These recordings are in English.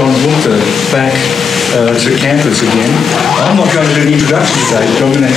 John Guenther back uh, to campus again. I'm not going to do an introduction today, but I'm going to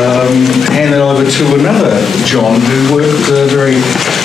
um, hand it over to another John who worked uh, very,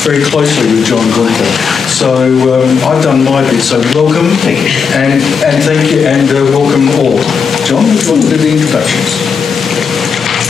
very closely with John Guenther. So um, I've done my bit. So welcome, thank you, and and thank you, and uh, welcome all. John, would you do the introductions?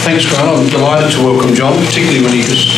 Thanks, Grant. I'm delighted to welcome John, particularly when he just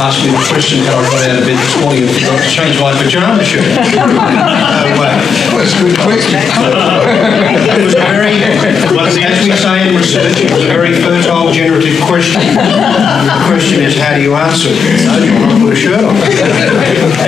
asked me the question how I got out of bed this morning and forgot to change my pyjama shirt. way. That's a good question. It was a very, as we say in research, it was a very fertile, generative question. The question is, how do you answer it? No, you want to put a shirt on?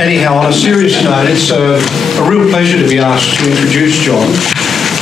Anyhow, on a serious note, it's a, a real pleasure to be asked to introduce John.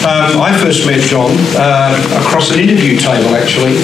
Um, I first met John uh, across an interview table, actually,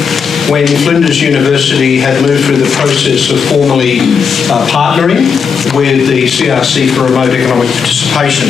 when Flinders University had moved through the process of formally uh, partnering with the CRC for remote economic participation.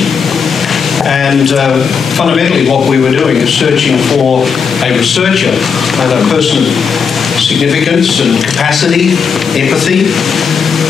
And uh, fundamentally, what we were doing is searching for a researcher and a person of significance and capacity, empathy,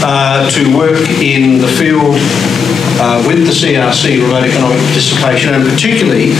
uh, to work in the field uh, with the CRC, remote economic participation, and particularly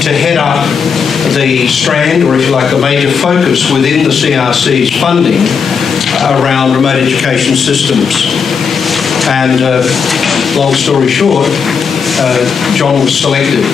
to head up the strand, or if you like, the major focus within the CRC's funding around remote education systems. And uh, long story short, uh, John was selected.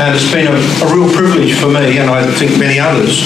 And it's been a, a, real privilege for me, and I think many others,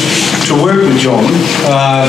to work with John uh,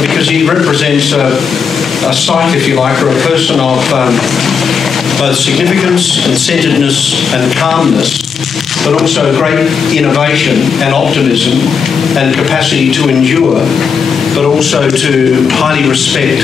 because he represents a, a site, if you like, or a person of um, both significance and centeredness and calmness, but also great innovation and optimism and capacity to endure, but also to highly respect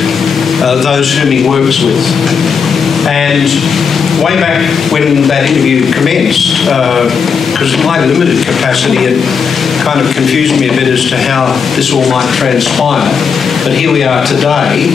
uh, those whom he works with. And way back when that interview commenced, because uh, my limited capacity, it kind of confused me a bit as to how this all might transpire. But here we are today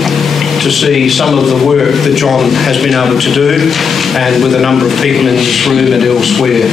to see some of the work that John has been able to do, and with a number of people in this room and elsewhere.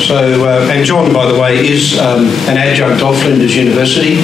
So, uh, and John, by the way, is um, an adjunct of Flinders University,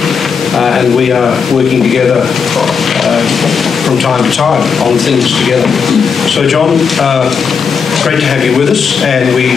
uh, and we are working together uh, from time to time on things together. So, John, uh, great to have you with us, and we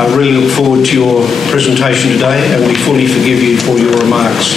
I really look forward to your presentation today and we fully forgive you for your remarks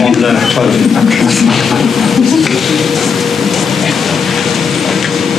on the closing.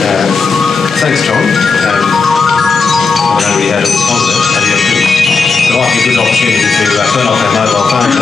Uh, thanks, John. Um, I really how to respond might be a good opportunity to uh, turn off our mobile phones.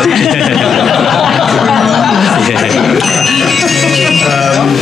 um,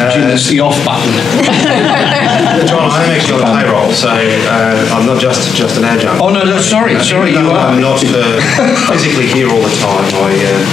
uh, it's the off button. John, I am actually on payroll, so uh, I'm not just just an adjunct. Oh no, no sorry, sorry, you are. I'm not uh, physically here all the time. I, uh,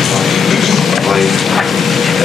I,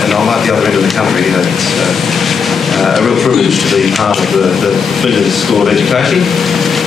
and I'm at the other end of the country. It's uh, a real privilege to be part of the, the School of Education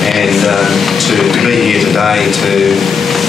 and um, to, to, be here today to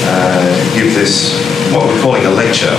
uh, give this what we're calling a lecture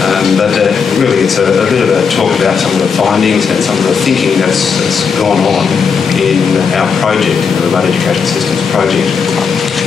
um, but uh, really, it's a, a, bit of a talk about some of the findings and some of the thinking that's, that's gone on in our project, in the Remote Education Systems project.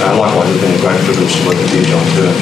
Uh, likewise, it's been a great privilege to work with you, John, to uh,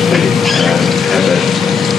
have that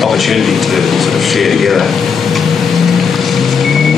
opportunity to sort of share together.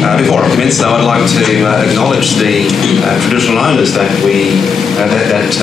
Uh, before I commence, though, I'd like to uh, acknowledge the uh, traditional owners that we uh, that, that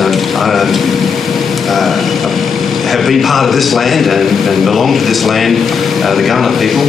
have been part of this land and, and belong to this land, uh, the Kaurna people,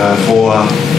uh, for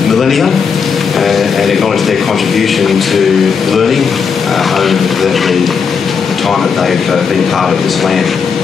millennia uh, and acknowledge their contribution to learning uh, over the, the, time that they've uh, been part of this land.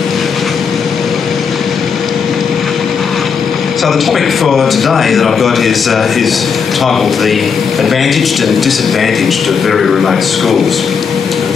So the topic for today that I've got is, uh, is titled The Advantaged and Disadvantaged of Very Remote Schools.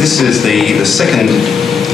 This is the, the second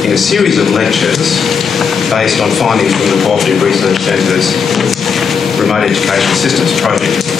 in a series of lectures based on findings from the Cooperative Research Centre's Remote Education Systems project.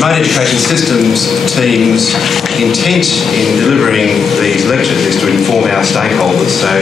Remote Education Systems team's intent in delivering these lectures is to inform our stakeholders so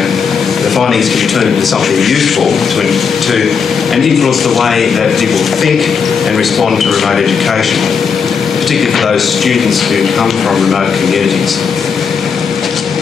the findings can be turned into something useful to, to and influence the way that people think and respond to remote education, particularly for those students who come from remote communities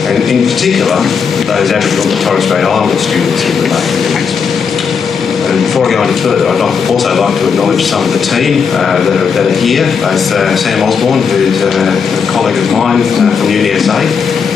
and in particular, those Aboriginal and Torres Strait Islander students in the communities. And before I go any further, I'd also like to acknowledge some of the team uh, that, are, that, are, here, both uh, Sam Osborne, who's a, a, colleague of mine uh, from UniSA,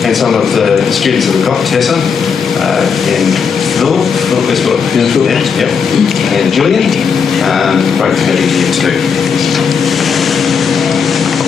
and some of the students that we've got, Tessa, uh, and Phil, Phil, Phil? Yeah, Phil. Yeah, yeah. And Julian, um, great to have you here too.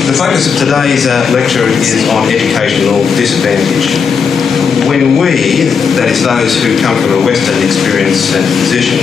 The focus of today's uh, lecture is on educational disadvantage. When we, that is those who come from a Western experience and position,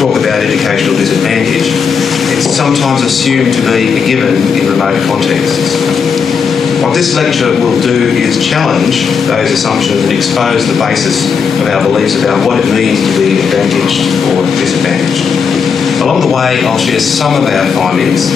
talk about educational disadvantage, it's sometimes assumed to be a given in remote contexts. What this lecture will do is challenge those assumptions and expose the basis of our beliefs about what it means to be advantaged or disadvantaged. Along the way, I'll share some of our findings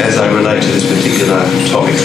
as they relate to this particular topic.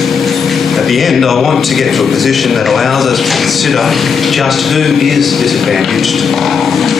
At the end, I want to get to a position that allows us to consider just who is disadvantaged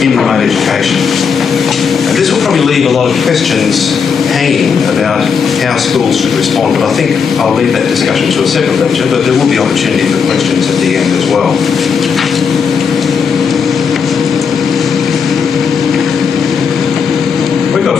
in remote education. And this will probably leave a lot of questions hanging about how schools should respond, but I think I'll leave that discussion to a separate lecture, but there will be opportunity for questions at the end as well.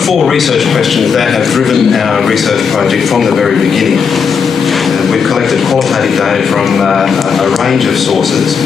Four research questions that have driven our research project from the very beginning. Uh, We've collected qualitative data from uh, a a range of sources,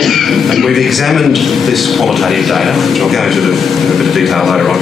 and we've examined this qualitative data, which I'll go into in a bit of detail later on,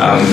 um,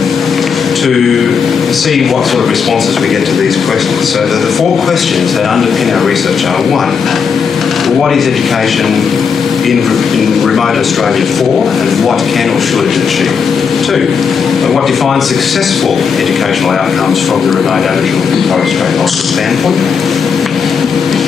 to see what sort of responses we get to these questions. So the, the four questions that underpin our research are one, what is education in, in remote Australia for, and what can or should it achieve? Two, what defines successful educational outcomes from the remote Aboriginal and Torres Strait Islander standpoint?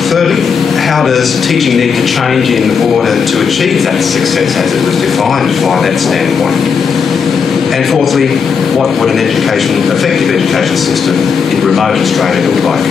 Thirdly, how does teaching need to change in order to achieve that success as it was defined by that standpoint? And fourthly, what would an education, effective education system in remote Australia look like?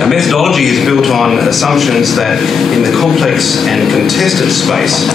Our methodology is built on assumptions that in the complex and contested space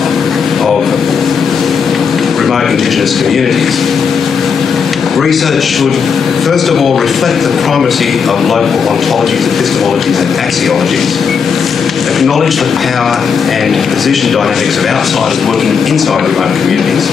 of remote Indigenous communities, research should first of all reflect the primacy of local ontologies, epistemologies and axiologies, acknowledge the power and position dynamics of outsiders working inside remote communities,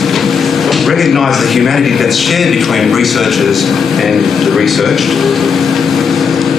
recognise the humanity that's shared between researchers and the researched,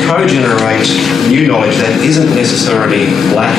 co-generate new knowledge that isn't necessarily black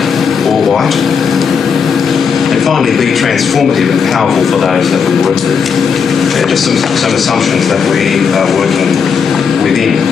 or white, and finally be transformative and powerful for those that we work with. They're just some, some assumptions that we are working within.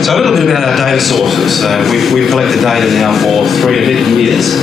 So a little bit about our data sources. Uh, we've, we've collected data now for three and a bit years,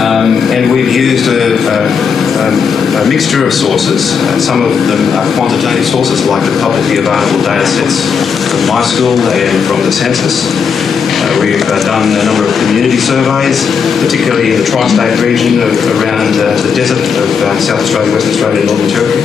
um, and we've used a, a, a mixture of sources. Uh, some of them are quantitative sources, like the publicly available data sets from my school and from the census. Uh, we've uh, done a number of community surveys, particularly in the tri-state region of, around uh, the desert of uh, South Australia, West Australia and Northern Territory.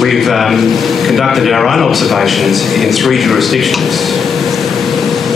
We've um, conducted our own observations in three jurisdictions.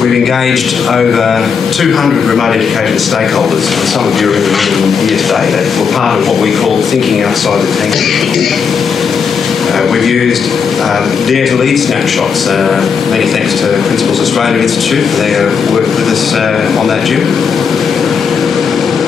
We've engaged over 200 remote education stakeholders, and some of you are in the room here today that were part of what we call thinking outside the tank. Uh, we've used uh, Dare to Lead snapshots. Uh, many thanks to Principals Australia Institute for their work with us uh, on that due.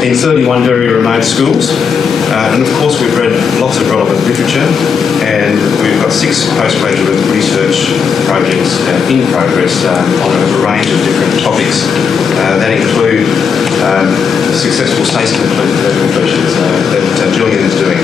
In 31 very remote schools. Uh, and of course, we've read lots of relevant literature, and we've got six postgraduate research projects in progress on a range of different topics that include um, successful SACE completions uh, that uh, Julian is doing,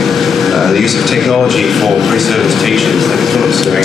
uh, the use of technology for pre-service teachers that Philip's doing,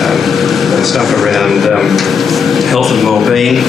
um, stuff around um, health and well-being,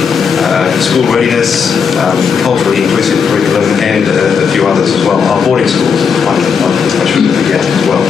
uh, school readiness, um, culturally inclusive curriculum, and uh, a few others as well. Our boarding schools, one that I shouldn't forget as well.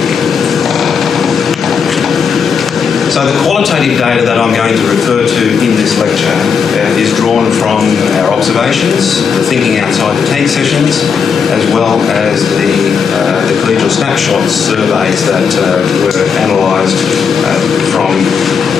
So the qualitative data that I'm going to refer to in this lecture uh, is drawn from our observations, the thinking outside the tank sessions, as well as the, uh, the collegial snapshots surveys that uh, were analysed uh, from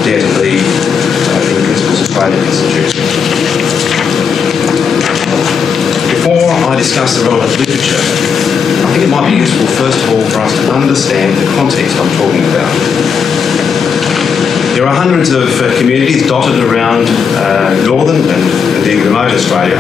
Dare to Lead in Principals Australia Institute. Before I discuss the relevant literature, I think it might be useful first of all for us to understand the context I'm talking about. There are hundreds of uh, communities dotted around uh, northern and indeed remote Australia.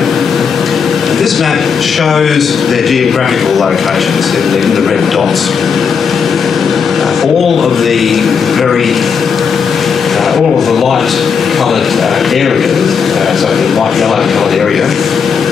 This map shows their geographical locations in the, in the red dots. Uh, all of the very uh, all of the light coloured uh, areas, uh, so the light yellow coloured area,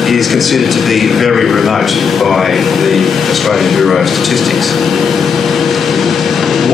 is considered to be very remote by the Australian Bureau of Statistics.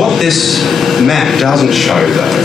What this map doesn't show, though,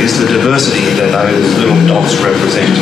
is the diversity that those little dots represent.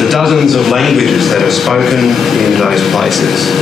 The dozens of languages that are spoken in those places.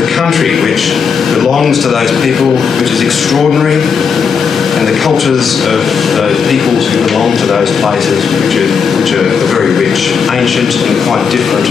The country which belongs to those people, which is extraordinary, and the cultures of those peoples who belong to those places, which are, which are very rich, ancient, and quite different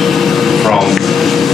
from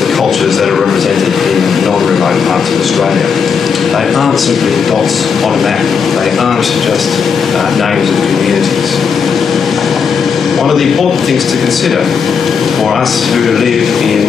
the cultures that are represented in non-remote parts of Australia. They aren't simply dots on a map. They aren't just uh, names of communities. One of the important things to consider for us who live in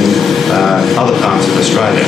uh, other parts of Australia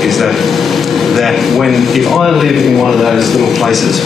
is that that when if I live in one of those little places,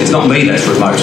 it's not me that's remote.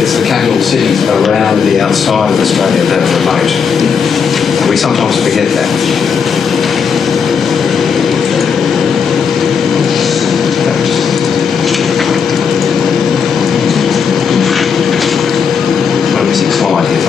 It's the capital cities around the outside of Australia that are remote. We sometimes forget that. I'm missing slide here.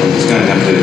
I'm just going to have to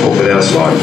talk without a slide.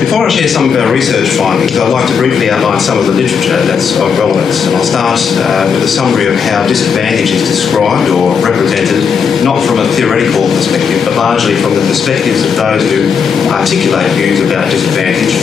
Before I share some of our research findings, I'd like to briefly outline some of the literature that's of relevance. And I'll start uh, with a summary of how disadvantage is described or represented, not from a theoretical perspective, but largely from the perspectives of those who articulate views about disadvantage,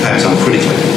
perhaps uncritically.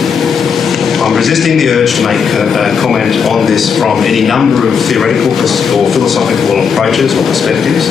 I'm resisting the urge to make a, a comment on this from any number of theoretical or philosophical approaches or perspectives,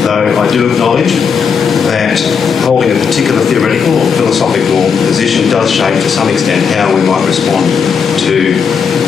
though I do acknowledge that holding a particular theoretical or philosophical position does shape to some extent how we might respond to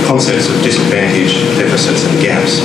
concepts of disadvantage, deficits, and gaps.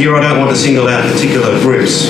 Here I don't want to single out particular groups.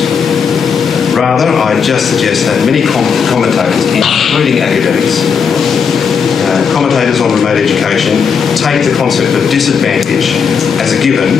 Rather, I just suggest that many commentators, including academics, uh, commentators on remote education take the concept of disadvantage as a given,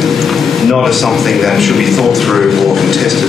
not as something that should be thought through or contested.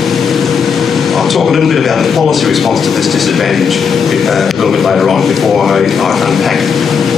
I'll talk a little bit about the policy response to this disadvantage uh, a little bit later on before I, I unpack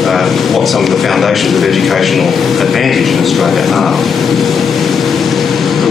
uh, what some of the foundations of educational advantage in Australia are.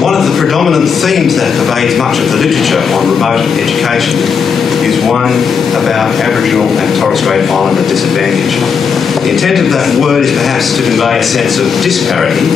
One of the predominant themes that pervades much of the literature on remote education one about Aboriginal and Torres Strait Islander disadvantage. The intent of that word is perhaps to convey a sense of disparity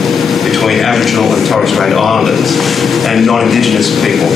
between Aboriginal and Torres Strait Islanders and non-Indigenous people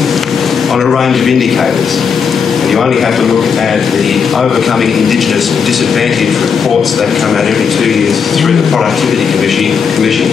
on a range of indicators. You only have to look at the Overcoming Indigenous Disadvantage reports that come out every two years through the Productivity Commission, commission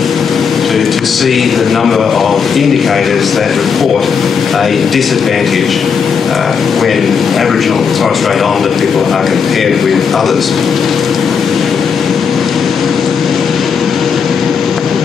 to, to see the number of indicators that report a disadvantage uh, when Aboriginal Torres Strait Islander people are compared with others.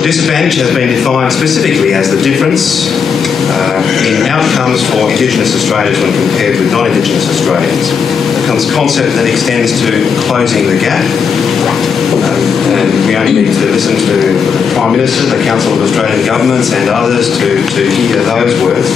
Disadvantage has been defined specifically as the difference uh, in outcomes for Indigenous Australians when compared with non-Indigenous Australians. A concept that extends to closing the gap. Um, and we only need to listen to the Prime Minister, the Council of Australian Governments and others to, to hear those words.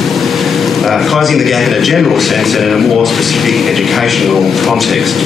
Uh, closing the gap in a general sense and in a more specific educational context.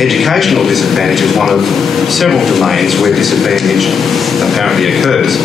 Educational disadvantage is one of several domains where disadvantage apparently occurs.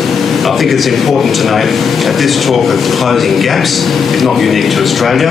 I think it's important to note that this talk of closing gaps is not unique to Australia.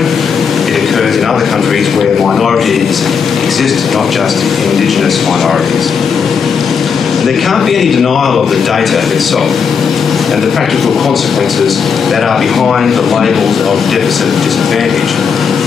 It occurs in other countries where minorities exist, not just Indigenous minorities. And there can't be any denial of the data itself and the practical consequences that are behind the labels of deficit and disadvantage.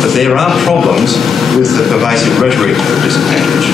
But there are problems with the pervasive rhetoric of disadvantage.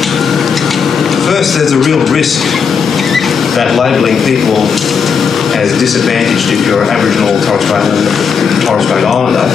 First, there's a real risk that labelling people as disadvantaged if you're Aboriginal or Torres Strait, Torres Strait Islander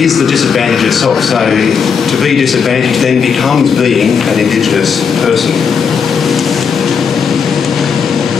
is the disadvantage itself. So to be disadvantaged then becomes being an Indigenous person.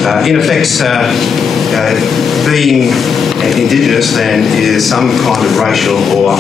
Uh, in effect, uh, uh, being Indigenous then is some kind of racial or,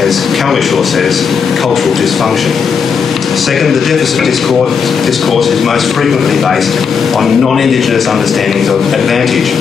as Cowlishaw says, cultural dysfunction. Second, the deficit discourse, discourse is most frequently based on non-Indigenous understandings of advantage.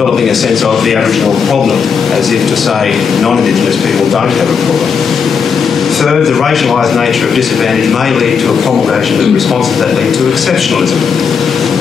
Developing a sense of the Aboriginal problem, as if to say non-Indigenous people don't have a problem. Third, the racialised nature of disadvantage may lead to a promulgation of responses that lead to exceptionalism.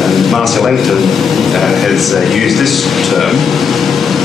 And Marcia Langton uh, has uh, used this term.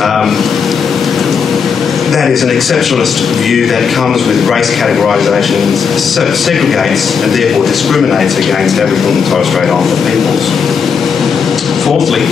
Um, that is an exceptionalist view that comes with race categorisations, segregates and therefore discriminates against Aboriginal and Torres Strait Islander peoples. Fourthly,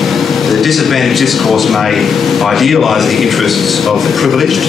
the disadvantaged discourse may idealise the interests of the privileged,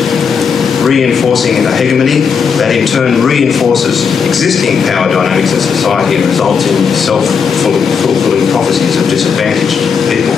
reinforcing a hegemony that in turn reinforces existing power dynamics in society and results in self-fulfilling prophecies of disadvantaged people.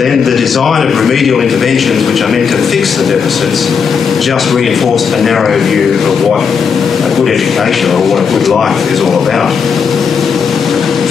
Then the design of remedial interventions which are meant to fix the deficits just reinforce a narrow view of what a good education or what a good life is all about.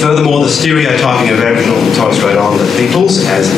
Furthermore, the stereotyping of Aboriginal and Torres Strait Islander peoples as,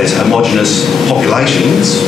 as homogenous populations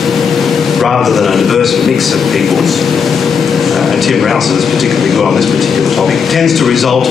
rather than a diverse mix of peoples, uh, and Tim Rowse is particularly good on this particular topic, tends to result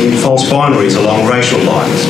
in false binaries along racial lines,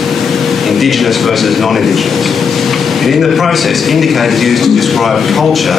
Indigenous versus non-Indigenous. And in the process, indicators used to describe culture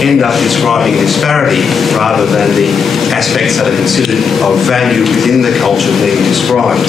end up describing disparity rather than the aspects that are considered of value within the culture being described.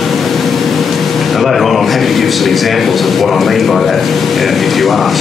Now later on I'm happy to give some examples of what I mean by that uh, if you ask.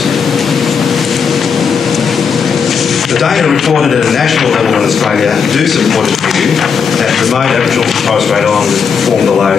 The data reported at a national level in Australia do support a view that remote Aboriginal and Torres Strait Islanders perform below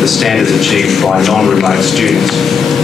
the standards achieved by non-remote students.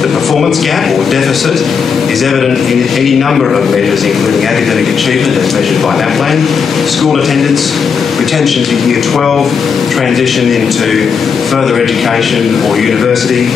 The performance gap or deficit is evident in any number of measures, including academic achievement as measured by NAPLAN, school attendance, retention to year 12, transition into further education or university,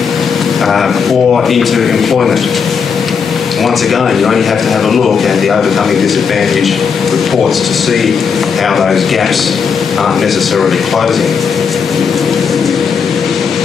uh, or into employment. Once again, you only have to have a look at the overcoming disadvantage reports to see how those gaps aren't necessarily closing.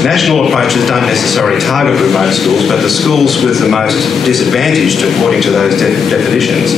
National approaches don't necessarily target remote schools, but the schools with the most disadvantaged, according to those de definitions,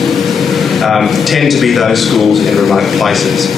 um, tend to be those schools in remote places.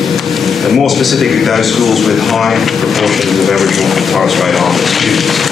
And more specifically, those schools with high proportions of Aboriginal and Torres Strait Islander students.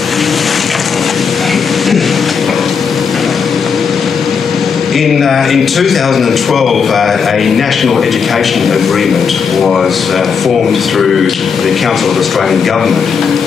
In, uh, in 2012, uh, a national education agreement was uh, formed through the Council of Australian Government,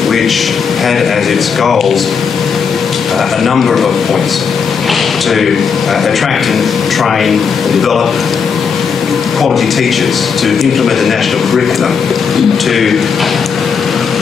which had as its goals uh, a number of points to uh, attract and train and develop quality teachers, to implement a national curriculum, to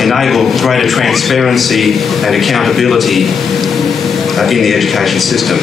enable greater transparency and accountability uh, in the education system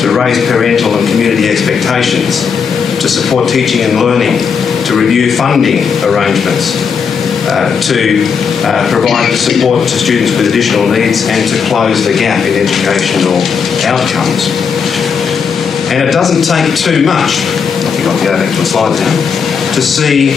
to raise parental and community expectations, to support teaching and learning, to review funding arrangements, uh, to uh, provide support to students with additional needs and to close the gap in educational outcomes. And it doesn't take too much, I think I'll go back to the slides now, to see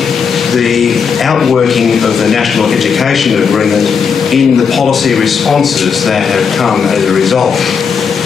the outworking of the National Education Agreement in the policy responses that have come as a result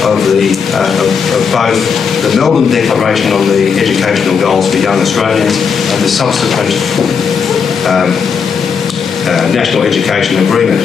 of, the, uh, of, of, both the Melbourne Declaration on the Educational Goals for Young Australians and the subsequent um, uh, National Education Agreement.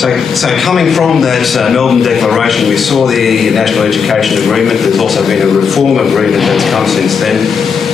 So, so coming from that uh, Melbourne Declaration, we saw the National Education Agreement. There's also been a reform agreement that's come since then.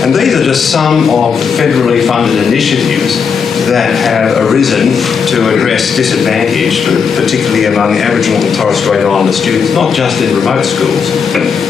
And these are just some of federally funded initiatives that have arisen to address disadvantage, particularly among Aboriginal and Torres Strait Islander students, not just in remote schools,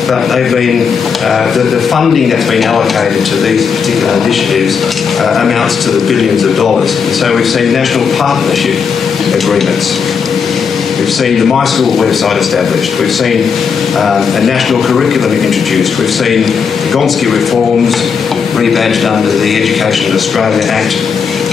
but they've been, uh, the, the, funding that's been allocated to these particular initiatives uh, amounts to the billions of dollars. So we've seen national partnership agreements. We've seen the My School website established. We've seen uh, a national curriculum introduced. We've seen Gonski reforms rebadged under the Education Australia Act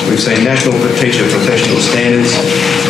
We've seen national teacher professional standards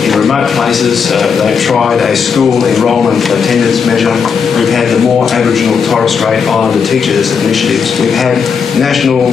in remote places. Uh, they've tried a school enrolment attendance measure. We've had the More Aboriginal Torres Strait Islander Teachers initiatives. We've had national,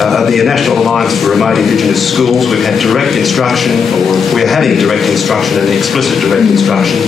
uh, the National Alliance for Remote Indigenous Schools. We've had direct instruction, or we're having direct instruction and explicit direct instruction.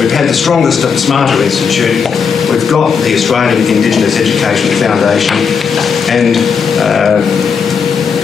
We've had the strongest and smarter institute. We've got the Australian Indigenous Education Foundation, and uh,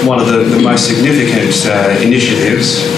one of the, the most significant uh, initiatives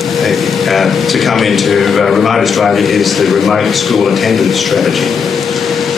uh, to come into uh, remote Australia is the remote school attendance strategy.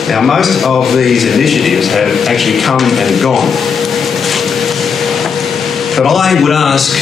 Now, most of these initiatives have actually come and gone. But I would ask,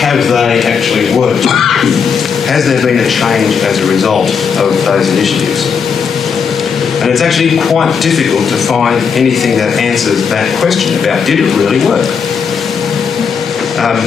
have they actually worked? Has there been a change as a result of those initiatives? And it's actually quite difficult to find anything that answers that question about did it really work? Um,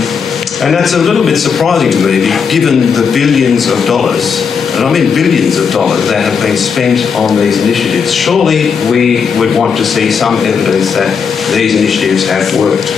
and that's a little bit surprising to me, given the billions of dollars, and I mean billions of dollars, that have been spent on these initiatives. Surely we would want to see some evidence that these initiatives have worked.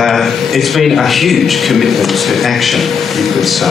Uh, it's been a huge commitment to action, you could say.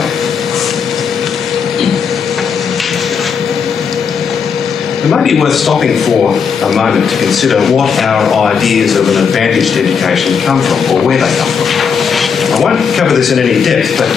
It may be worth stopping for a moment to consider what our ideas of an advantaged education come from, or where they come from. I won't cover this in any depth, but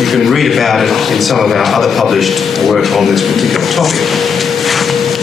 you can read about it in some of our other published work on this particular topic.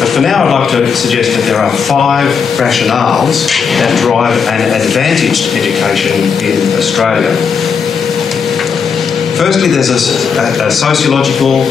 But for now, I'd like to suggest that there are five rationales that drive an advantaged education in Australia. Firstly, there's a, a, a sociological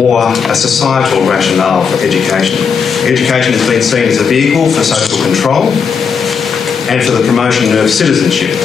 or a societal rationale for education. Education has been seen as a vehicle for social control and for the promotion of citizenship.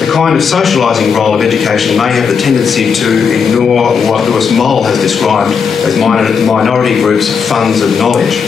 The kind of socialising role of education may have the tendency to ignore what Luis Moll has described as minority groups' funds of knowledge.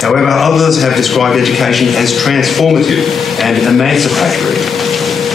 However, others have described education as transformative and emancipatory.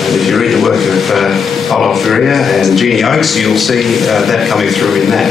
And if you read the work of uh, Paulo Freire and Jeannie Oakes, you'll see uh, that coming through in that.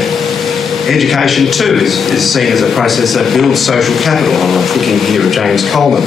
Education, too, is, is seen as a process that builds social capital. I'm thinking here of James Coleman.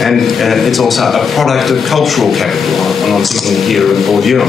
And uh, it's also a product of cultural capital, and I'm thinking here of Bourdieu,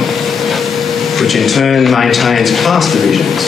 which in turn maintains class divisions.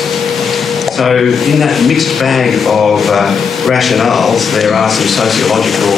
So, in that mixed bag of uh, rationales, there are some sociological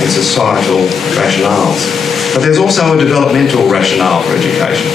and societal rationales. But there's also a developmental rationale for education.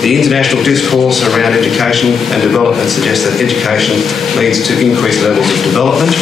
The international discourse around education and development suggests that education leads to increased levels of development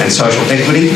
and social equity,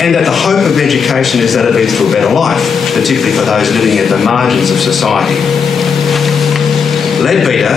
and that the hope of education is that it leads to a better life, particularly for those living at the margins of society. Leadbeater,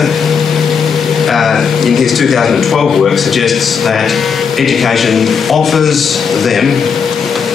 uh, in his 2012 work, suggests that education offers them,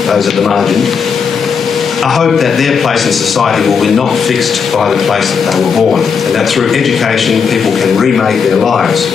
those at the margin, a hope that their place in society will be not fixed by the place that they were born, and that through education people can remake their lives.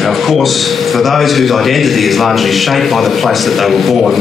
Now, of course, for those whose identity is largely shaped by the place that they were born,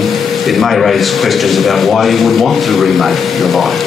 it may raise questions about why you would want to remake your life,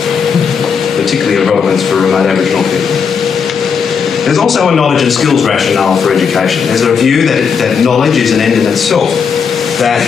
particularly of relevance for remote Aboriginal people. There's also a knowledge and skills rationale for education. There's a view that, that knowledge is an end in itself, that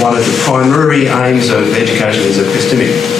one of the primary aims of education is epistemic.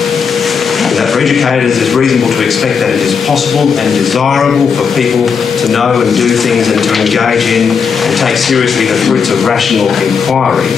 That for educators, it's reasonable to expect that it is possible and desirable for people to know and do things and to engage in and take seriously the fruits of rational inquiry,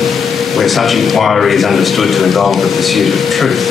where such inquiry is understood to involve the pursuit of truth.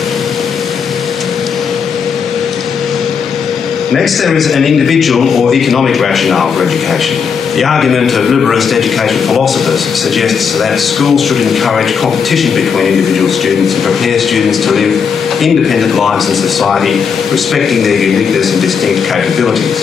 Next, there is an individual or economic rationale for education. The argument of liberalist education philosophers suggests that schools should encourage competition between individual students and prepare students to live independent lives in society, respecting their uniqueness and distinct capabilities.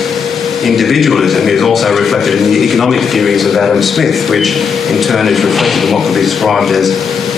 Individualism is also reflected in the economic theories of Adam Smith, which in turn is reflected in what could be described as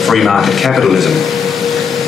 free market capitalism.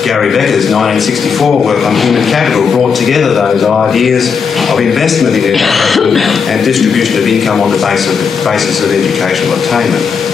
Gary Becker's 1964 work on human capital brought together those ideas of investment in education and distribution of income on the basis of, basis of educational attainment.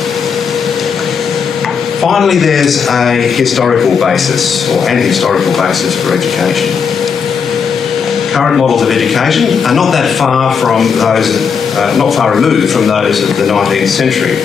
Finally, there's a historical basis or an historical basis for education. Current models of education are not that far from those, uh, not far removed from those of the 19th century.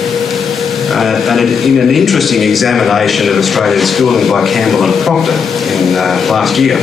Uh, and in an interesting examination of Australian schooling by Campbell and Proctor in uh, last year,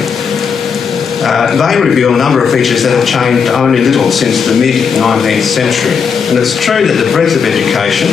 uh, they reveal a number of features that have changed only little since the mid 19th century. And it's true that the breadth of education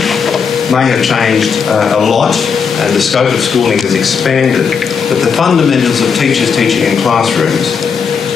may have changed uh, a lot and the scope of schooling has expanded, but the fundamentals of teachers teaching in classrooms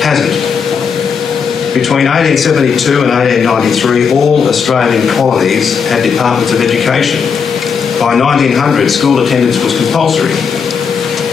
hasn't. Between 1872 and 1893, all Australian colonies had departments of education. By 1900, school attendance was compulsory.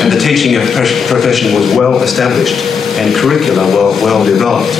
and the teaching of profession was well established and curricula well, well developed.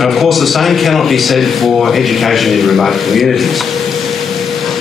And of course, the same cannot be said for education in remote communities.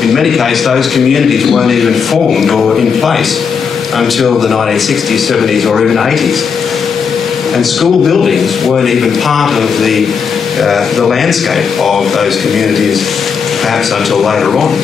In many cases, those communities weren't even formed or in place until the 1960s, 70s, or even 80s. And school buildings weren't even part of the, uh, the landscape of those communities, perhaps until later on.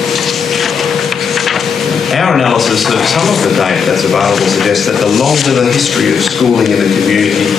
Our analysis of some of the data that's available suggests that the longer the history of schooling in the community,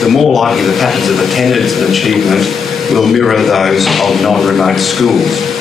the more likely the patterns of attendance and achievement will mirror those of non-remote schools.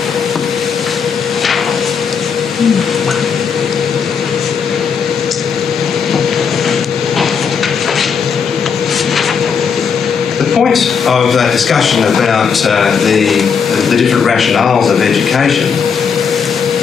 Point of that discussion about uh, the, the different rationales of education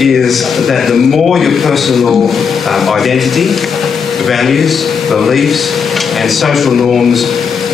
is that the more your personal um, identity, values, beliefs, and social norms,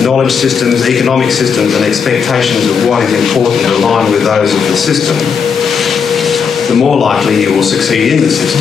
knowledge systems, economic systems, and expectations of what is important align with those of the system, the more likely you will succeed in the system.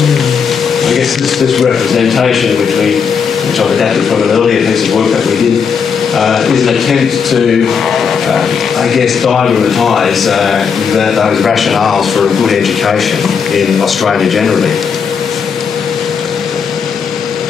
I guess this, this representation, which, we, which I've adapted from an earlier piece of work that we did, uh, is an attempt to, uh, I guess, diagmatise uh, those rationales for a good education in Australia generally.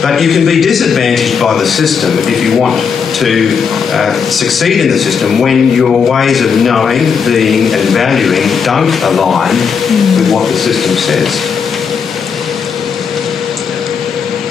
But you can be disadvantaged by the system if you want to uh, succeed in the system when your ways of knowing, being, and valuing don't align with what the system says.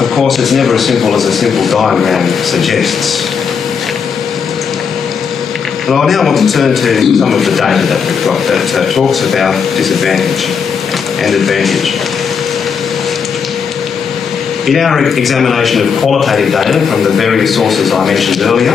Of course, it's never as simple as a simple diagram suggests. But I now want to turn to some of the data that we've got that uh, talks about disadvantage and advantage. In our examination of qualitative data from the various sources I mentioned earlier,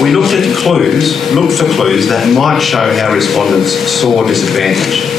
we looked at clues, looked for clues that might show how respondents saw disadvantage.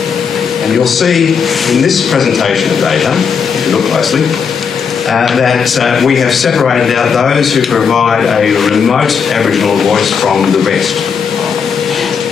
And you'll see in this presentation of data, if you look closely, uh, that uh, we have separated out those who provide a remote Aboriginal voice from the rest.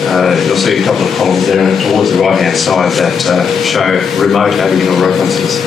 Uh, you'll see a couple of columns there towards the right hand side that uh, show remote Aboriginal references.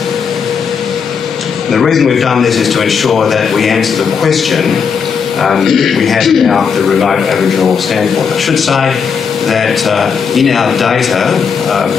The reason we've done this is to ensure that we answer the question um, we have now the remote Aboriginal standpoint. I should say that uh, in our data um,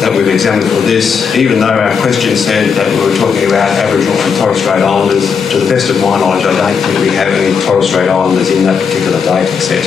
that we've examined for this, even though our question said that we were talking about Aboriginal and Torres Strait Islanders, to the best of my knowledge, I don't think we have any Torres Strait Islanders in that particular data set.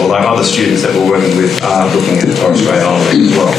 Although other students that we're working with are looking at Torres Strait Islanders as well.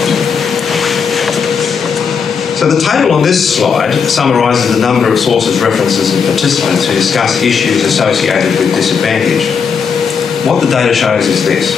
So the table on this slide summarises the number of sources, references and participants who discuss issues associated with disadvantage. What the data shows is this.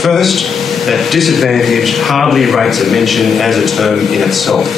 First, that disadvantage hardly rates a mention as a term in itself.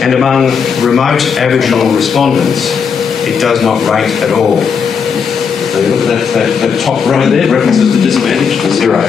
And among remote Aboriginal respondents, it does not rate at all. So you look at that, that, that top row there, references to disadvantage, to zero.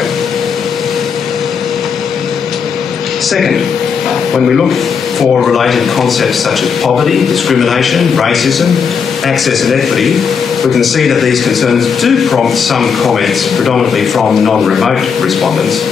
Second, when we look for related concepts such as poverty, discrimination, racism, access and equity, we can see that these concerns do prompt some comments, predominantly from non-remote respondents,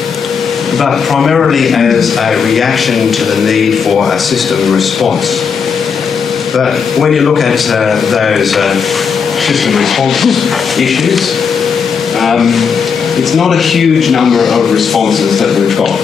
but primarily as a reaction to the need for a system response. But when you look at uh, those uh, system response issues, um, it's not a huge number of responses that we've got.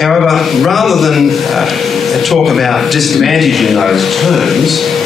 However, rather than uh, talk about disadvantage in those terms,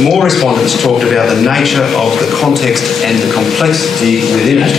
more respondents talked about the nature of the context and the complexity within it.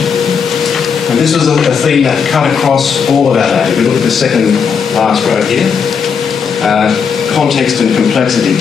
And this was a, theme that cut across all of our data. If we look at the second last row here, uh, context and complexity.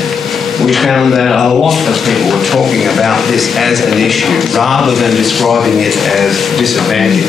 We found that a lot of people were talking about this as an issue rather than describing it as disadvantage.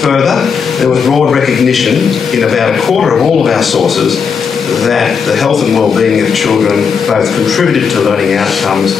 Further, there was broad recognition in about a quarter of all of our sources that the health and well-being of children both contributed to learning outcomes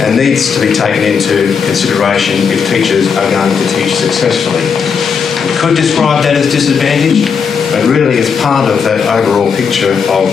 and needs to be taken into consideration if teachers are going to teach successfully. We could describe that as disadvantage, but really it's part of that overall picture of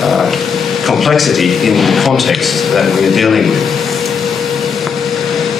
uh, complexity in the context that we are dealing with.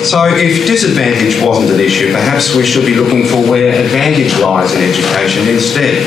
So if disadvantage wasn't an issue, perhaps we should be looking for where advantage lies in education instead.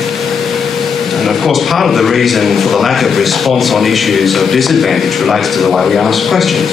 And of course, part of the reason for the lack of response on issues of disadvantage relates to the way we ask questions.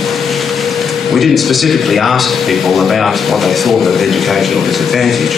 We didn't specifically ask people about what they thought of educational disadvantage.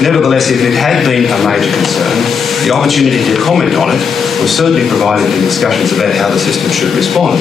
Nevertheless, if it had been a major concern, the opportunity to comment on it was certainly provided in discussions about how the system should respond.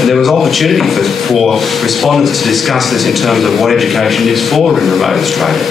And there was opportunity for, for respondents to discuss this in terms of what education is for in remote Australia.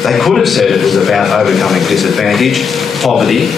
They could have said it was about overcoming disadvantage, poverty,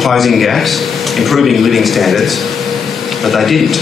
closing gaps, improving living standards, but they didn't.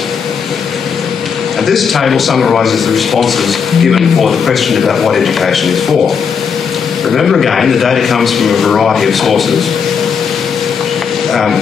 And this table summarises the responses given for the question about what education is for. Remember again, the data comes from a variety of sources. Um,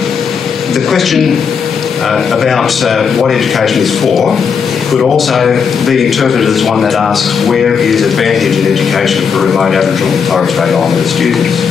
the question uh, about uh, what education is for could also be interpreted as one that asks where is advantage in education for remote Aboriginal and Torres Strait Islander students.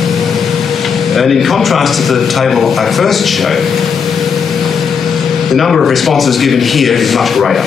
And in contrast to the table I first showed, the number of responses given here is much greater.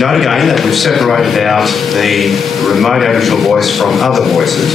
Note again that we've separated out the remote Aboriginal voice from other voices.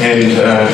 And uh,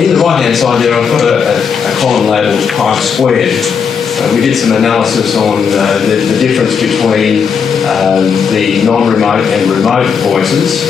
in the right hand side there, I've got a, a, column labelled chi squared. Uh, we did some analysis on uh, the, the, difference between um, the non remote and remote voices.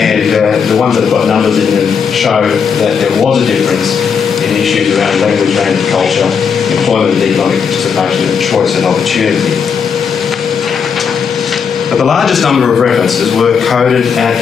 And uh, the ones that have got numbers in them show that there was a difference in issues around language, and culture, employment and economic participation and choice and opportunity. But the largest number of references were coded at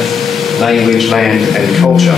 language, land and culture.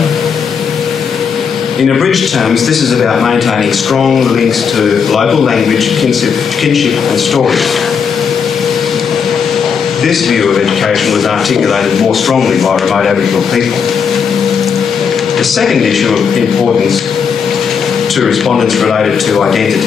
In abridged terms, this is about maintaining strong links to local language, kinship, kinship and stories. This view of education was articulated more strongly by remote Aboriginal people. The second issue of importance to respondents related to identity.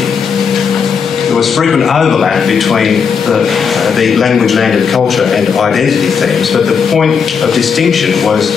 There was frequent overlap between the, uh, the language, land and culture and identity themes, but the point of distinction was,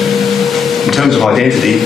in terms of identity,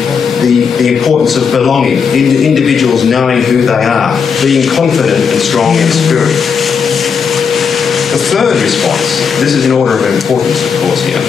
the, the importance of belonging, in, individuals knowing who they are, being confident and strong in spirit. The third response, this is in order of importance, of course, here,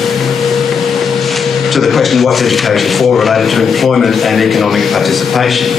to the question what's education for related to employment and economic participation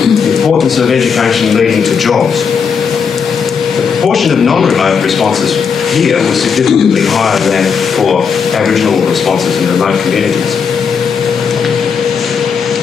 the importance of education leading to jobs. The proportion of non-remote responses here was significantly higher than for Aboriginal responses in remote communities.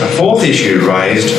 A fourth issue raised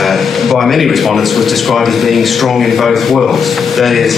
uh, by many respondents was described as being strong in both worlds. That is,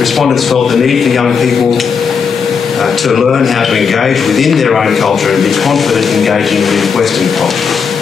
respondents felt the need for young people uh, to learn how to engage within their own culture and be confident engaging with Western cultures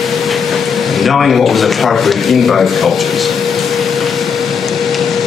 knowing what was appropriate in both cultures.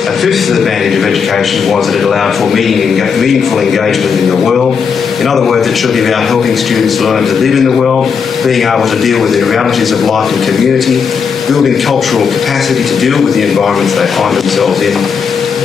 A fifth advantage of education was that it allowed for meaningful engagement in the world. In other words, it should be about helping students learn to live in the world, being able to deal with the realities of life and community, building cultural capacity to deal with the environments they find themselves in,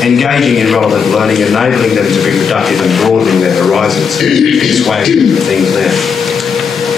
engaging in relevant learning, enabling them to be productive and broadening their horizons. Swag things there.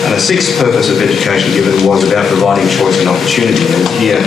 And the sixth purpose of education given was about providing choice and opportunity. And here,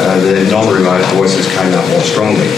uh, the non-remote voices came out more strongly.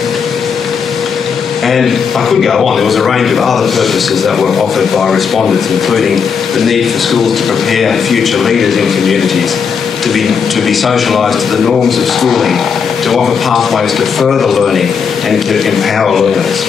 And I could go on. There was a range of other purposes that were offered by respondents, including the need for schools to prepare future leaders in communities, to be, to be socialised to the norms of schooling, to offer pathways to further learning, and to empower learners.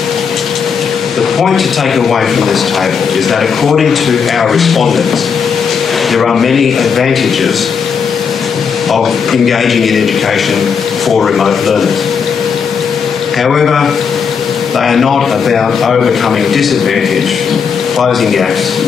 The point to take away from this table is that according to our respondents, there are many advantages of engaging in education for remote learners. However, they are not about overcoming disadvantage, closing gaps,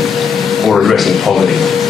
or addressing poverty.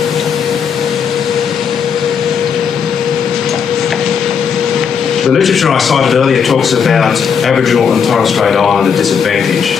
The literature I cited earlier talks about Aboriginal and Torres Strait Islander disadvantage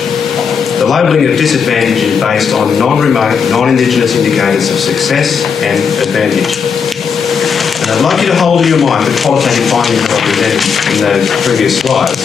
the labelling of disadvantage is based on non-remote, non-Indigenous indicators of success and advantage. And I'd like you to hold in your mind the qualitative findings that I presented in those previous slides.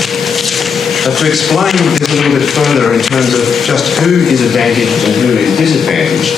But to explain this a little bit further in terms of just who is advantaged and who is disadvantaged,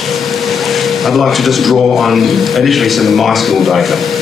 I'd like to just draw on initially some MySchool data.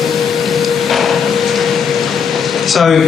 So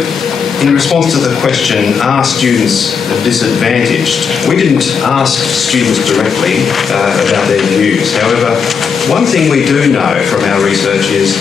in response to the question, are students disadvantaged? We didn't ask students directly uh, about their views. However, one thing we do know from our research is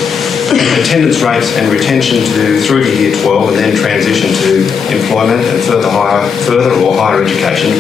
attendance rates and retention to through to year 12 and then transition to employment and further higher, further or higher education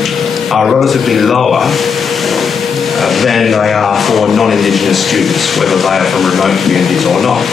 are relatively lower uh, than they are for non-Indigenous students, whether they are from remote communities or not.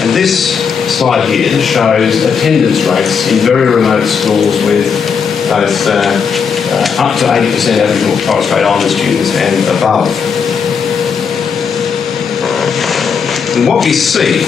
And this slide here shows attendance rates in very remote schools with both uh, uh, up to 80% Aboriginal Torres Strait Islander students and above. And what we see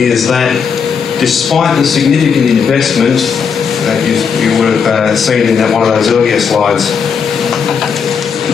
is that despite the significant investment that you, you would have uh, seen in that one of those earlier slides,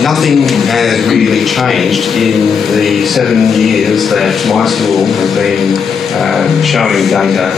nothing has really changed in the seven years that my school has been uh, showing data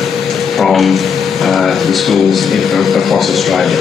from uh, the schools across Australia.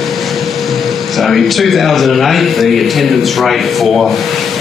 So in 2008, the attendance rate for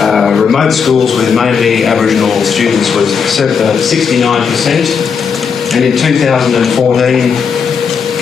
uh, remote schools with mainly Aboriginal students was 69%. And in 2014,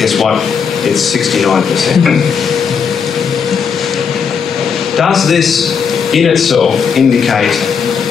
guess what? It's 69%. Does this in itself indicate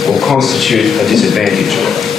or constitute a disadvantage?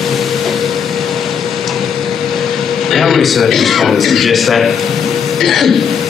Our research respondents suggest that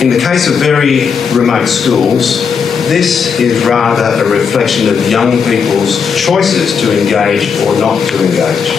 in the case of very remote schools, this is rather a reflection of young people's choices to engage or not to engage.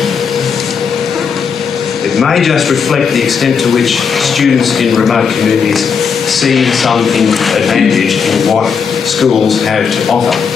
It may just reflect the extent to which students in remote communities see some advantage in what schools have to offer.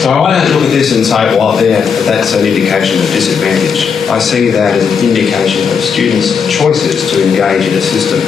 So I don't look at this and say, well, there, that's an indication of disadvantage. I see that as an indication of students' choices to engage in a system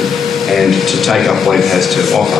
and to take up what it has to offer.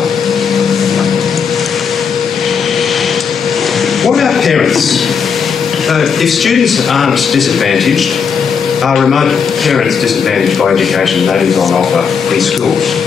What about parents? Uh, if students aren't disadvantaged, are remote parents disadvantaged by education that is on offer in schools?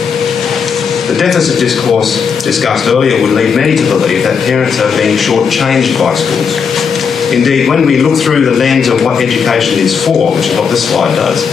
The deficit discourse discussed earlier would lead many to believe that parents are being shortchanged by schools. Indeed, when we look through the lens of what education is for, which is what this slide does,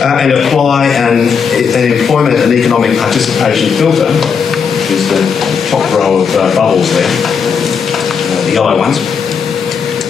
uh, and apply an, an, employment and economic participation filter, which is the top row of uh, bubbles there, uh, the yellow ones,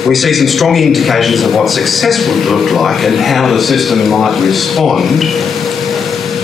we see some strong indications of what success would look like and how the system might respond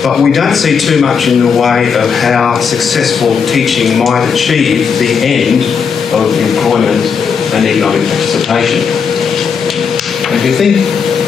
but we don't see too much in the way of how successful teaching might achieve the end of employment and economic participation. If you think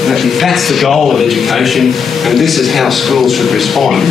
that if that's the goal of education and this is how schools should respond,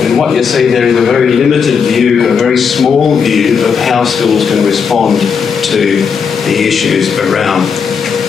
then what you see there is a very limited view, a very small view of how schools can respond to the issues around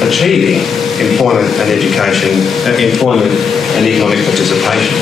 achieving employment and education, uh, employment and economic participation.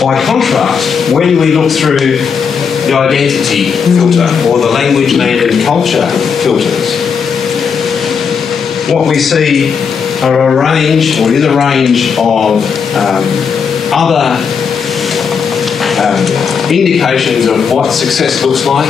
By contrast, when we look through the identity filter or the language, land and culture filters, what we see are a range, or is a range of um, other um, indications of what success looks like,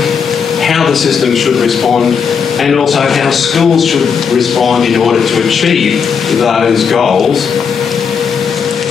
how the system should respond, and also how schools should respond in order to achieve those goals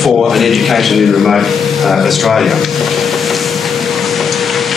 for an education in remote uh, Australia.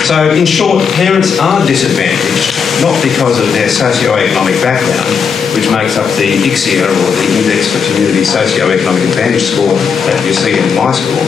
So, in short, parents are disadvantaged not because of their socio-economic background, which makes up the ICSEA or the Index for Community Socio-Economic Advantage score that you see in my school,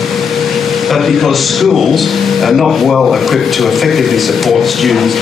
but because schools are not well equipped to effectively support students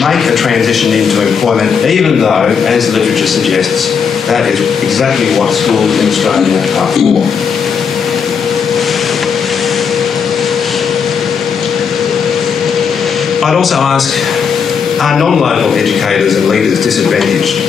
make a transition into employment, even though, as the literature suggests, that is exactly what schools in Australia are for. I'd also ask, are non-local educators and leaders disadvantaged?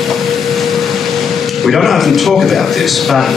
We don't often talk about this, but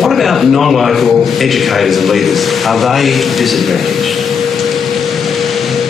what about non-local educators and leaders? Are they disadvantaged?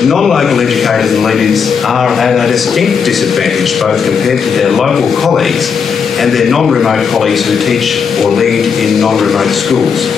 Non-local educators and leaders are at a distinct disadvantage both compared to their local colleagues and their non-remote colleagues who teach or lead in non-remote schools.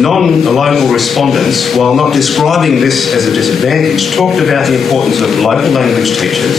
Non-local respondents, while not describing this as a disadvantage, talked about the importance of local language teachers,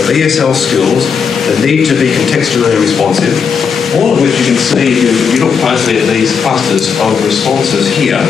of ESL skills the need to be contextually responsive, all of which you can see if you look closely at these clusters of responses here,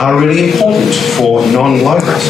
are really important for non-locals.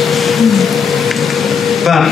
But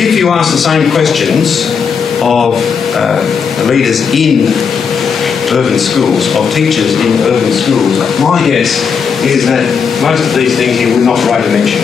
if you ask the same questions of uh, leaders in urban schools, of teachers in urban schools, my guess is that most of these things here would not rate a mention.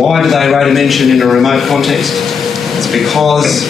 Why do they rate a mention in a remote context? It's because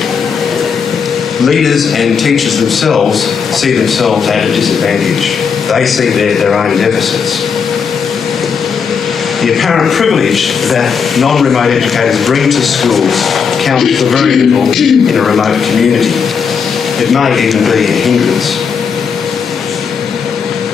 leaders and teachers themselves see themselves at a disadvantage. They see their, their own deficits. The apparent privilege that non-remote educators bring to schools counts for very little in a remote community. It may even be a hindrance.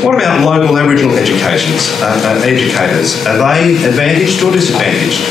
What about local Aboriginal educations, uh, uh, educators? Are they advantaged or disadvantaged?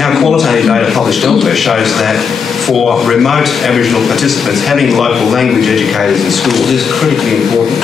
Our qualitative data published elsewhere shows that for remote Aboriginal participants, having local language educators in schools is critically important.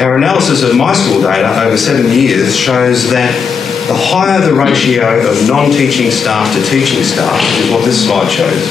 Our analysis of my school data over seven years shows that the higher the ratio of non-teaching staff to teaching staff, which is what this slide shows,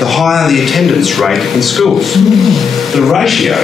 the higher the attendance rate in schools. The ratio,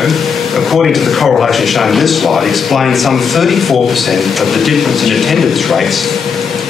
according to the correlation shown in this slide, explains some 34% of the difference in attendance rates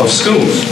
of schools.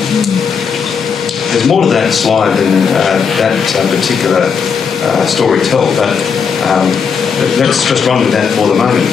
There's more to that slide than uh, that uh, particular uh, story tells, but um, let's just run with that for the moment.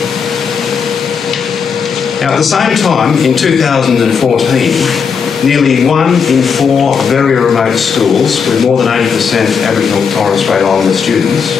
Now, at the same time, in 2014, nearly one in four very remote schools with more than 80% Aboriginal and Torres Strait Islander students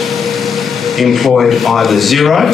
employed either zero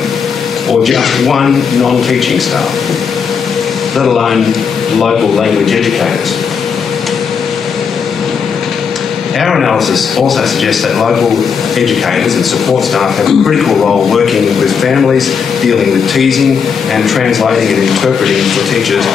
or just one non-teaching staff, let alone local language educators. Our analysis also suggests that local educators and support staff have a critical role working with families, dealing with teasing and translating and interpreting for teachers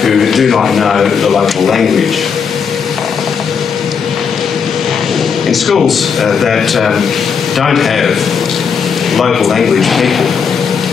who do not know the local language. In schools uh, that um, don't have local language people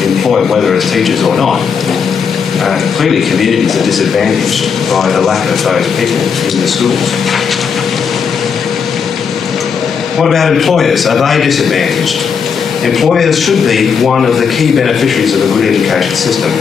employed, whether as teachers or not, uh, clearly communities are disadvantaged by the lack of those people in the schools. What about employers? Are they disadvantaged? Employers should be one of the key beneficiaries of a good education system.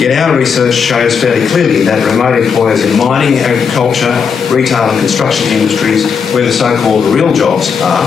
Yet our research shows fairly clearly that remote employers in mining, agriculture, retail and construction industries, where the so-called real jobs are,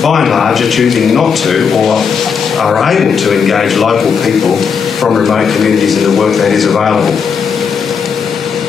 by and large are choosing not to or are able to engage local people from remote communities in the work that is available.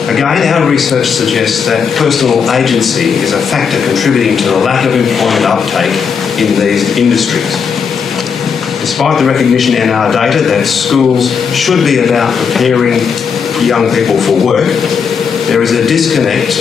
Again, our research suggests that personal agency is a factor contributing to the lack of employment uptake in these industries. Despite the recognition in our data that schools should be about preparing young people for work, there is a disconnect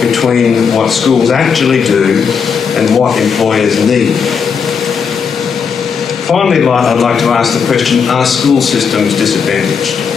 between what schools actually do and what employers need. Finally, I'd like to ask the question, are school systems disadvantaged?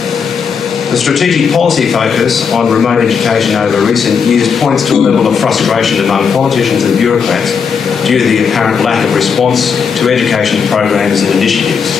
The strategic policy focus on remote education over recent years points to a level of frustration among politicians and bureaucrats due to the apparent lack of response to education programs and initiatives.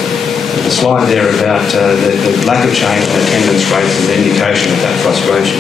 The slide there about uh, the, the, lack of change in attendance rates is an indication of that frustration.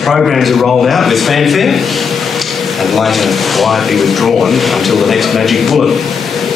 Programs are rolled out with fanfare and later quietly withdrawn until the next magic bullet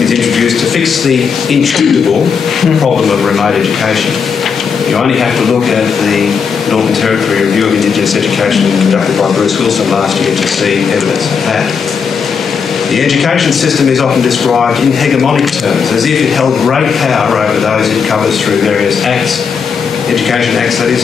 is introduced to fix the intractable problem of remote education. You only have to look at the Northern Territory Review of Indigenous Education conducted by Bruce Wilson last year to see evidence of that. The education system is often described in hegemonic terms, as if it held great power over those it covers through various acts, education acts that is,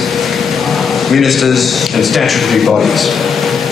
ministers and statutory bodies.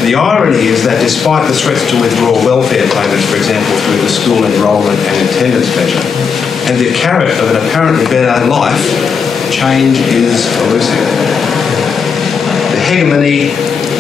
The irony is that despite the threats to withdraw welfare payments, for example, through the school enrolment and attendance measure, and the carrot of an apparently better life, change is elusive. The hegemony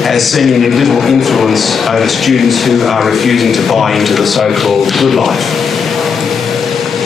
has seemingly little influence over students who are refusing to buy into the so-called good life.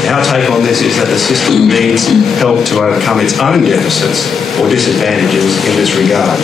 Our take on this is that the system needs help to overcome its own deficits or disadvantages in this regard.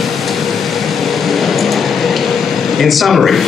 In summary,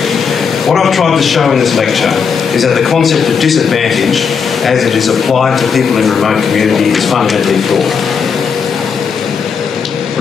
what I've tried to show in this lecture is that the concept of disadvantage, as it is applied to people in remote communities, is fundamentally flawed.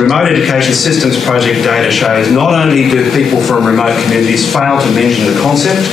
Remote Education Systems Project data shows not only do people from remote communities fail to mention the concept,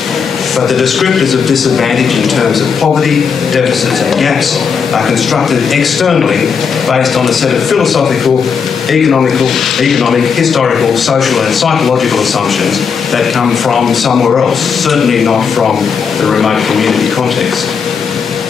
but the descriptors of disadvantage in terms of poverty, deficits and gaps are constructed externally based on a set of philosophical, economical, economic, historical, social and psychological assumptions that come from somewhere else, certainly not from the remote community context.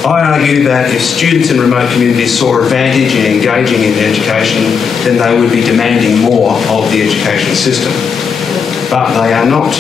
I argue that if students in remote communities saw advantage in engaging in education, then they would be demanding more of the education system. But they are not,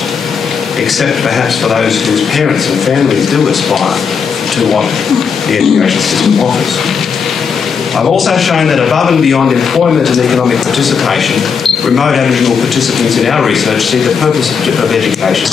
except perhaps for those whose parents and families do aspire to what the education system offers. I've also shown that above and beyond employment and economic participation, remote Aboriginal participants in our research see the purpose of education,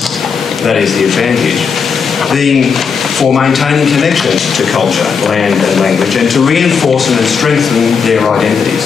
that is the advantage, being for maintaining connections to culture, land and language and to reinforce and strengthen their identities.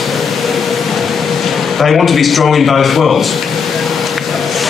They want to be strong in both worlds,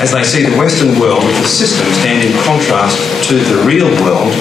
as they see the Western world with the system stand in contrast to the real world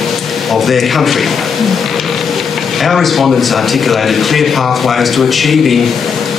of their country. Our respondents articulated clear pathways to achieving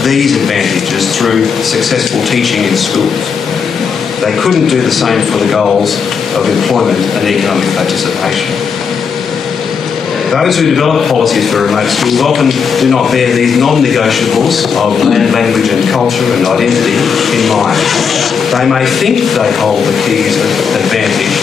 these advantages through successful teaching in schools. They couldn't do the same for the goals of employment and economic participation. Those who develop policies for remote schools often do not bear these non-negotiables of land, language and culture and identity in mind. They may think they hold the keys of advantage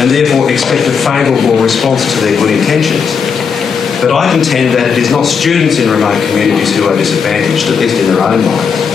and therefore expect a favourable response to their good intentions. But I contend that it is not students in remote communities who are disadvantaged, at least in their own minds.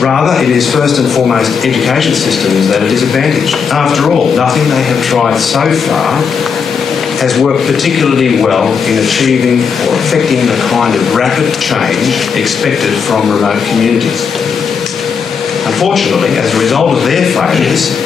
Rather, it is first and foremost education systems that are disadvantaged. After all, nothing they have tried so far has worked particularly well in achieving or effecting the kind of rapid change expected from remote communities. Unfortunately, as a result of their failures,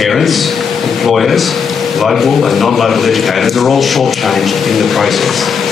parents, employers, local and non-local educators are all shortchanged in the process.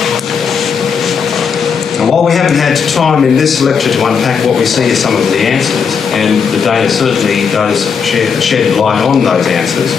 While we haven't had time in this lecture to unpack what we see as some of the answers, and the data certainly does shed light on those answers,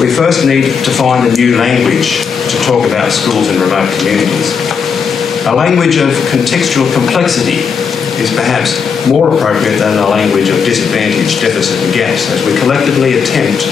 we first need to find a new language to talk about schools in remote communities. A language of contextual complexity is perhaps more appropriate than a language of disadvantage, deficit and gaps as we collectively attempt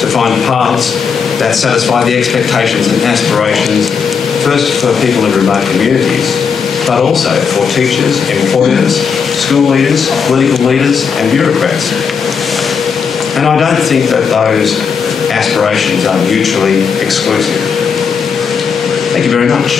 to find paths that satisfy the expectations and aspirations first for people in remote communities, but also for teachers, employers, school leaders, political leaders and bureaucrats. And I don't think that those aspirations are mutually exclusive. Thank you very much.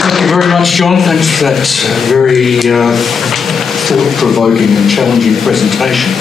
Thank you very much, John. Thanks for that very uh, thought-provoking and challenging presentation.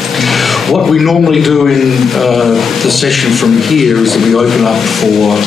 What we normally do in uh, the session from here is that we open up for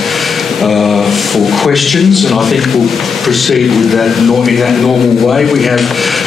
uh, for questions, and I think we'll proceed with that in that normal way. We have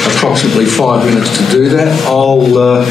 approximately five minutes to do that. I'll uh,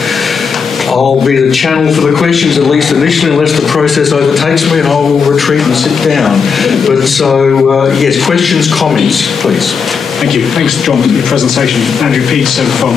I'll be the channel for the questions, at least initially, unless the process overtakes me, and I will retreat and sit down. But so, uh, yes, questions, comments, please. Thank you. Thanks, John, for your presentation. Andrew Peterson from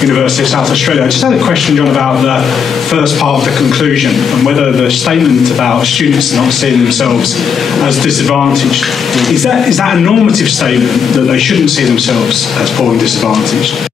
University of South Australia. I just had a question, John, about the first part of the conclusion and whether the statement about students not seeing themselves as disadvantaged, is that, is that a normative statement that they shouldn't see themselves as poor and disadvantaged?